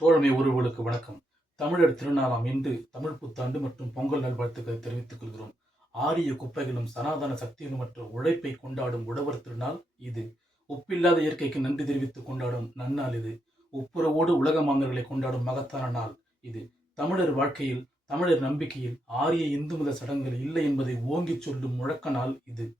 தோழமை உறவுகளுக்கு வணக்கம். தமிழர் திருநாளாம் இன்று தமிழ் புத்தாண்டு மற்றும் பொங்கல் நல்வாழ்த்துக்களை தெரிவித்துக் கொள்கிறோம். ஆரிய குப்பைகளும் சனாதன சக்திகளும் மற்ற உழைப்பை கொண்டாடும் உழவர் திருநாள் இது. உப்பில்லாத இயற்கைக்கு நன்றி தெரிவித்து கொண்டாடும் நன்னாள் இது. ஒப்புரவோடு உலக மாந்தர்களை கொண்டாடும் மகத்தான நாள் இது. தமிழர் வாழ்க்கையில் தமிழர் நம்பிக்கையில் ஆரிய இந்து மத சடங்குகள் இல்லை என்பதை ஓங்கிச் சொல்லும் முழக்க நாள் இது.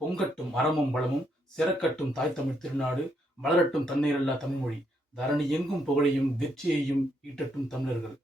பொங்கட்டும் அறமும் வளமும் சிறக்கட்டும் தாய் தமிழ் திருநாடு மலரட்டும் தண்ணீரல்லா தமிழ்மொழி. தரணி எங்கும் புகழையும் வெற்றியையும் ஈட்டட்டும் தமிழர்கள்.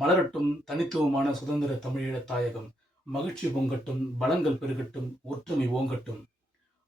மலரட்டும் தனித்துவமான சுதந்திர தமிழீழ தாயகம். மகிழ்ச்சி பொங்கட்டும் பலங்கள் பெருகட்டும் ஒற்றுமை ஓங்கட்டும்.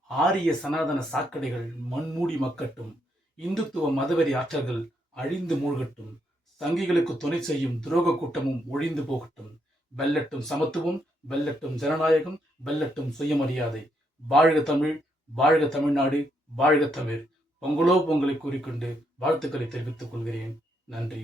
ஆரிய சனாதன சாக்கடைகள் மண்மூடி மக்கட்டும். இந்துத்துவ மதவெறி ஆற்றல்கள் அழிந்து மூழ்கட்டும். சங்கிகளுக்கு துணை செய்யும் துரோக கூட்டமும் ஒழிந்து போகட்டும். வெல்லட்டும் சமத்துவம் வெல்லட்டும் ஜனநாயகம் வெல்லட்டும் சுயமரியாதை. வாழ்க தமிழ் வாழ்க தமிழ்நாடு வாழ்க தமிழ். பொங்கலோ பொங்கலை கூறிக்கொண்டு வாழ்த்துக்களை தெரிவித்துக் கொள்கிறேன். நன்றி.